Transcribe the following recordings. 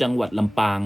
จังหวัดลำปาง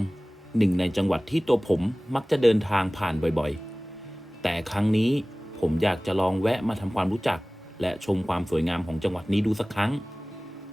หนึ่งในจังหวัดที่ตัวผมมักจะเดินทางผ่านบ่อยๆ แต่ครั้งนี้ผมอยากจะลองแวะมาทำความรู้จัก และชมความสวยงามของจังหวัดนี้ดูสักครั้ง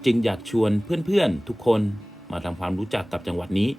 จึงอยากชวนเพื่อนๆทุกคนมาทำความรู้จักกับจังหวัดนี้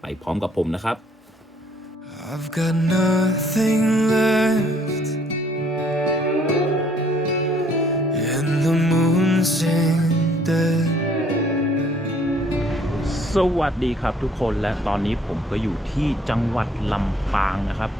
ไปพร้อมกับผมนะครับ I've got nothing left, สวัสดีครับทุกคนและตอนนี้ผมก็อยู่ที่จังหวัดลำปางนะครับ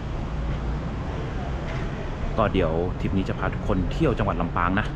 ก็เดี๋ยวทริปนี้จะพาทุกคนเที่ยวจังหวัดลำปางนะ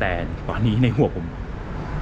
แต่ตอนนี้ในหัวผม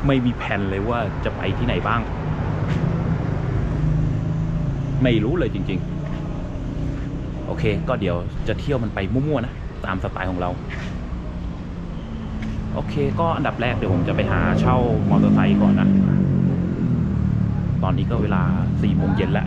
ไม่มีแผนเลยว่าจะไปที่ไหนบ้าง ไม่รู้เลยจริง ๆ โอเค ก็เดี๋ยวจะเที่ยวมันไปมั่วๆนะ ตามสไตล์ของเรา โอเค ก็อันดับแรกเดี๋ยวผมจะไปหาเช่ามอเตอร์ไซค์ก่อนนะ ตอนนี้ก็เวลาสี่โมงเย็นแล้ว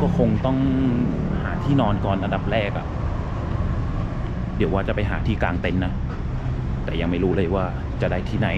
ก็คงต้องหาที่นอนก่อนอันดับแรกอะ่ะเดี๋ยวว่าจะไปหาที่กลางเต็นท์นะ แต่ยังไม่รู้เลยว่าจะได้ที่ไหน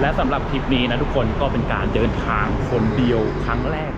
และสำหรับทริปนี้นะทุกคนก็เป็นการเดินทางคนเดียวครั้งแรก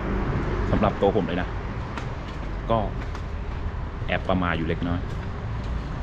สำหรับตัวผมเลยนะ ก็ แอบประมาทอยู่เล็กน้อย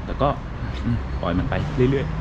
แต่ก็อืมปล่อยมันไปเรื่อยๆ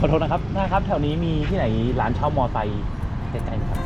ขอโทษนะครับนะครับ แถวนี้มีที่ไหนร้านเช่ามอไซค์ใกล้ๆไหมครับ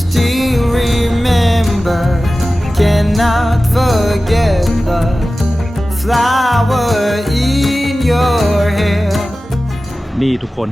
Still remember, cannot forget the flower in your hair. นี่ทุกคน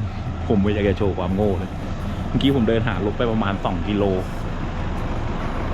ผมไม่อยากจะโชว์ความโง่เลย เมื่อกี้ผมเดินหาลบไปประมาณ 2 กิโล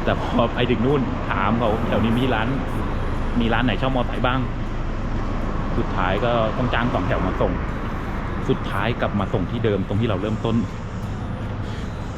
แต่พอไปถึงนู่นถามเขาแถวนี้มีร้าน มีร้านไหนเช่ามอไซค์บ้าง สุดท้ายก็ต้องจ้างสองแถวมาส่ง สุดท้ายกลับมาส่งที่เดิมตรงที่เราเริ่มต้น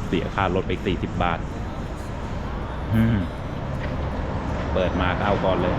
เสียค่ารถไปสี่สิบบาท อืม เปิดมาก็เอาก่อนเลย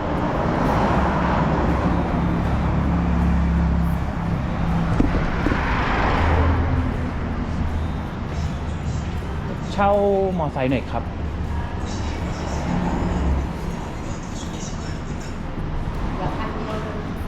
เช่ามอไซค์หน่อยครับ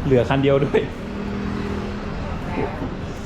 เหลือคันเดียวด้วย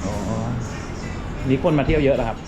อ๋อ มีคนมาเที่ยวเยอะแล้วครับ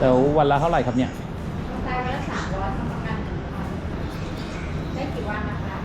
แล้ววันละเท่าไหร่ครับเนี่ยใช้วันละสามร้อยทำประกันหนึ่งพันได้กี่วันนะคะ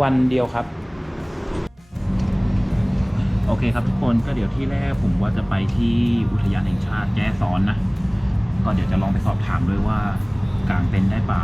วันเดียวครับ โอเคครับทุกคนก็เดี๋ยวที่แรกผมว่าจะไปที่อุทยานแห่งชาติแจ้ซ้อนนะ ก็เดี๋ยวจะลองไปสอบถามด้วยว่ากางเต็นท์ได้เปล่า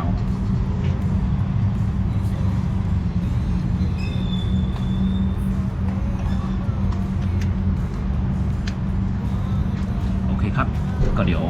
ก็เดี๋ยว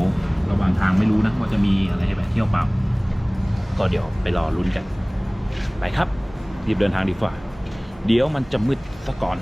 ระหว่างทางไม่รู้นะว่าจะมีอะไรให้แบบเที่ยวเปล่า ก็เดี๋ยวไปรอรุ้นกัน ไปครับ รีบเดินทางดีกว่า เดี๋ยวมันจะมืดซะก่อน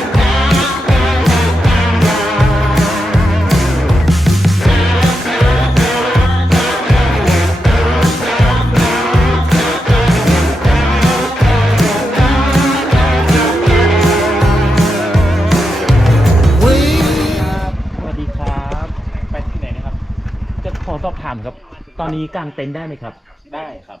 อนนี้กางเต็นท์ได้ไหมครับ ได้ครับ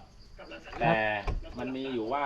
แต่มันมีอยู่ว่า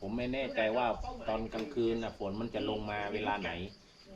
ผมไม่แน่ใจว่าตอนกลางคืนนะฝนมันจะลงมาเวลาไหน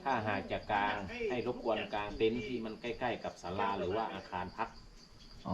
ถ้าถ้าหากจะกางให้รบกวนกางเต็นท์ที่มันใกล้ ๆ กับศาลาหรือว่าอาคารพัก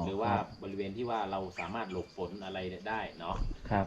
หรือว่าบริเวณที่ว่าเราสามารถหลบฝนอะไรได้เนาะครับ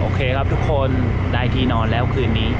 โอเคครับทุกคนได้ที่นอนแล้วคืนนี้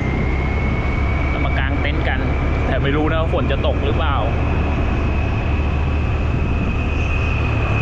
เรามากางเต็นท์กัน แต่ไม่รู้นะว่าฝนจะตกหรือเปล่า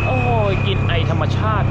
โอ้ ยกลินไอธรรมชาติ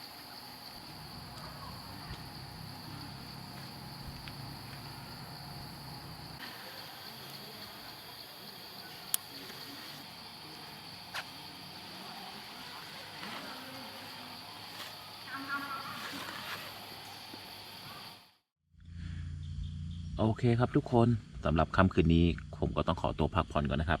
โอเคครับทุกคนสำหรับค่ำคืนนี้ผมก็ต้องขอตัวพักผ่อนก่อนนะครับ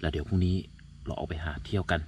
แล้วเดี๋ยวพรุ่งนี้เราออกไปหาเที่ยวกัน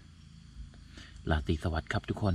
ลาตรีสวัสดิ์ครับทุกคน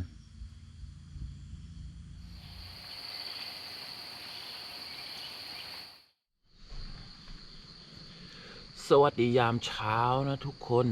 สวัสดียามเช้านะทุกคน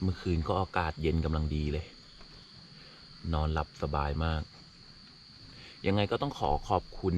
เมื่อคืนก็อากาศเย็นกำลังดีเลย นอนหลับสบายมาก ยังไงก็ต้องขอขอบคุณ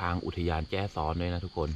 ทางอุทยานแจ้ซ้อนด้วยนะทุกคน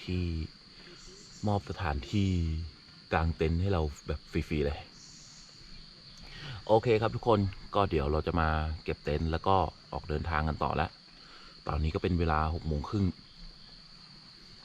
ที่มอบสถานที่กางเต็นท์ให้เราแบบฟรีๆเลย โอเคครับทุกคนก็เดี๋ยวเราจะมาเก็บเต็นท์แล้วก็ออกเดินทางกันต่อแล้ว ตอนนี้ก็เป็นเวลาหกโมงครึ่ง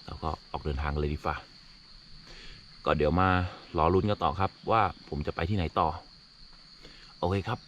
แล้วก็ออกเดินทางเลยดีฟ่าก็เดี๋ยวมารอลุ้นกันต่อครับว่าผมจะไปที่ไหนต่อ โอเคครับ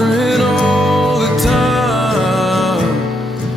wandering all the time.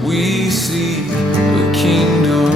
We seek the kingdom.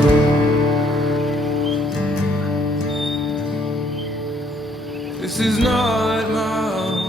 This is not my home.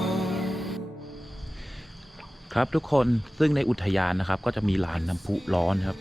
ครับทุกคนซึ่งในอุทยานนะครับ ก็จะมีลานน้ำพุร้อนครับ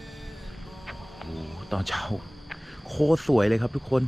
โอ้โหตอนเช้าโคตรสวยเลยครับทุกคน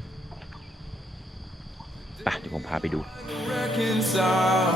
ไปเดี๋ยวผมพาไปดู reconcile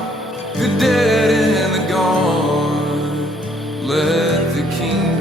the dead and the gone. Let the kingdom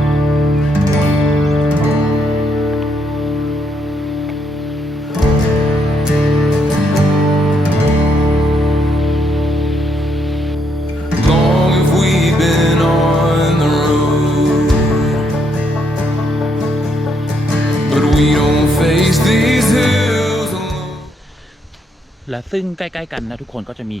ซึ่งใกล้ๆกันนะทุกคนก็จะมี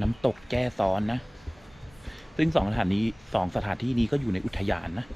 น้ำตกแจ้ซ้อนนะ ซึ่งสองสถานนี้สองสถานที่นี้ก็อยู่ในอุทยานนะ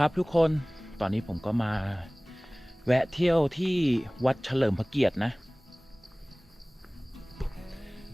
ครับทุกคนตอนนี้ผมก็มา แวะเที่ยวที่วัดเฉลิมพระเกียรตินะ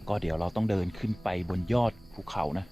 ก็เดี๋ยวเราต้องเดินขึ้นไปบนยอดภูเขานะ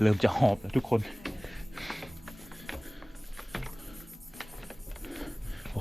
เริ่มจะหอบแล้วทุกคน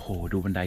หดูบันได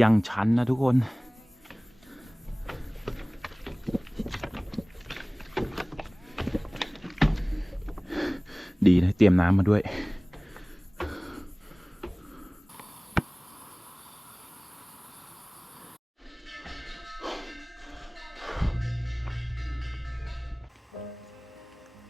ยังชันนะทุกคน ดีนะ เตรียมน้ำมาด้วย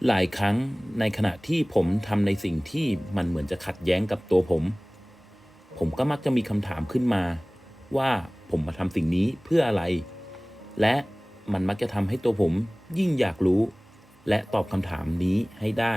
หลายครั้งในขณะที่ผมทำในสิ่งที่มันเหมือนจะขัดแย้งกับตัวผม ผมก็มักจะมีคำถามขึ้นมา ว่าผมมาทำสิ่งนี้เพื่ออะไร และมันมักจะทำให้ตัวผมยิ่งอยากรู้ และตอบคำถามนี้ให้ได้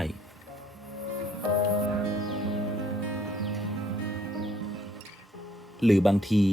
หรือบางที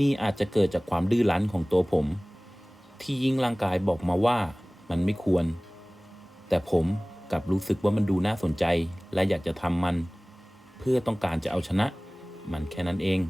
นี่อาจจะเกิดจากความดื้อรั้นของตัวผม ที่ยิ่งร่างกายบอกมาว่ามันไม่ควร แต่ผมกลับรู้สึกว่ามันดูน่าสนใจ และอยากจะทำมัน เพื่อต้องการจะเอาชนะ มันแค่นั้นเอง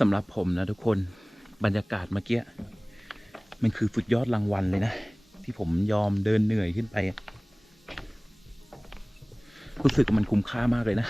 สำหรับผมนะทุกคนบรรยากาศเมื่อกี้ มันคือสุดยอดรางวัลเลยนะ ที่ผมยอมเดินเหนื่อยขึ้นไป รู้สึกมันคุ้มค่ามากเลยนะ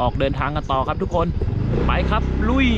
ออกเดินทางกันต่อครับทุกคน ไปครับลุย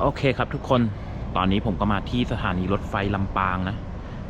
โอเคครับทุกคน ตอนนี้ผมก็มาที่สถานีรถไฟลำปางนะ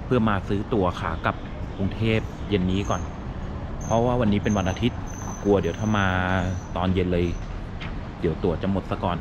เพื่อมาซื้อตั๋วขากลับกรุงเทพเย็นนี้ก่อน เพราะว่าวันนี้เป็นวันอาทิตย์ กลัวเดี๋ยวถ้ามาตอนเย็นเลย เดี๋ยวตั๋วจะหมดซะก่อน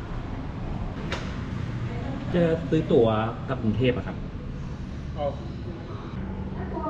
จะซื้อตั๋วกลับกรุงเทพอะครับ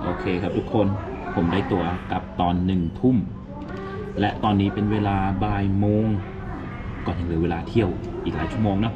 โอเคครับทุกคน ผมได้ตั๋วกลับตอนหนึ่งทุ่ม และตอนนี้เป็นเวลาบ่ายโมง ก่อนยังเหลือเวลาเที่ยวอีกหลายชั่วโมงเนะ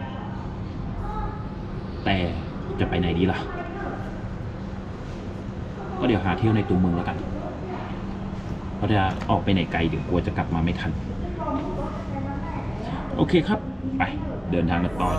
แต่จะไปไหนดีล่ะ ก็เดี๋ยวหาเที่ยวในตัวเมืองแล้วกันเพราะจะออกไปไหนไกลเดี๋ยวกลัวจะกลับมาไม่ทัน โอเคครับ ไปเดินทางกันต่อ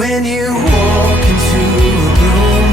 when you walk into a room,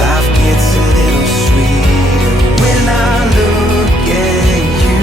life gets a little sweeter. When I look at you,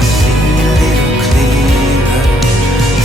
I see a little clearer.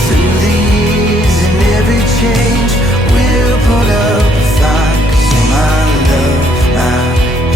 Through the years and every change, we'll put up a fight. Cause you're my love, my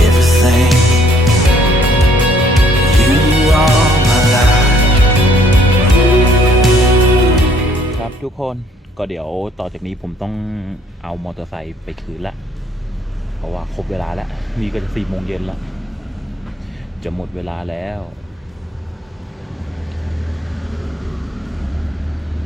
everything. You are my life. ครับทุกคน ก็เดี๋ยวต่อจากนี้ผมต้องเอามอเตอร์ไซค์ไปคืนละเพราะว่าครบเวลาแล้วนี่ก็จะสี่โมงเย็นแล้ว จะหมดเวลาแล้ว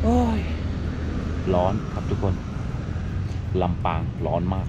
โอ้ยร้อนครับทุกคนลำปางร้อนมาก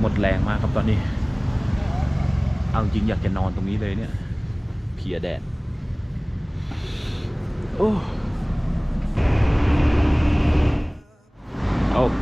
หมดแรงมากครับตอนนี้ เอาจริงอยากจะนอนตรงนี้เลยเนี่ยเพียแดด โอ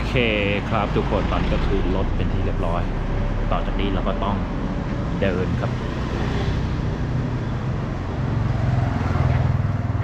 เคครับทุกคนตอนก็คือรถเป็นที่เรียบร้อย ต่อจากนี้เราก็ต้องเดินครับ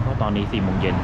เพราะตอนนี้สี่โมงเย็น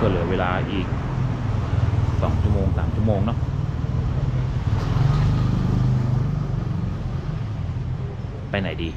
ก็เหลือเวลาอีกสองชั่วโมงสามชั่วโมงเนาะไปไหนดี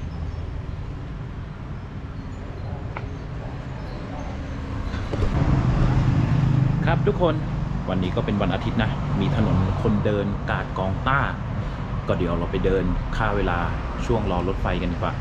ครับทุกคนวันนี้ก็เป็นวันอาทิตย์นะ มีถนนคนเดินกาดกองต้า ก็เดี๋ยวเราไปเดินค่าเวลาช่วงรอรถไฟกันดีกว่า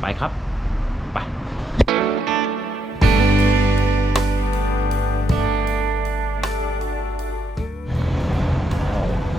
ไปครับ ไป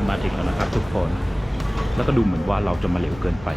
มาถึงแล้วนะครับทุกคน แล้วก็ดูเหมือนว่าเราจะมาเร็วเกินไป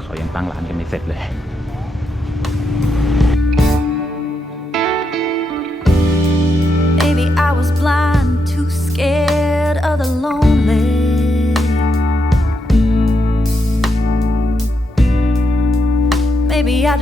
เขายังตั้งร้านกันไม่เสร็จเลย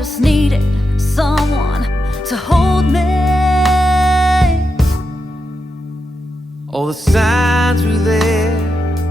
just needed someone to hold me. All the signs were there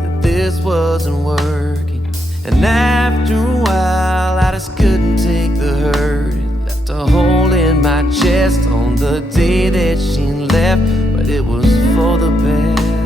that this wasn't working. And after a while, I just couldn't take the hurt. It left a hole in my chest on the day that she left, but it was for the best.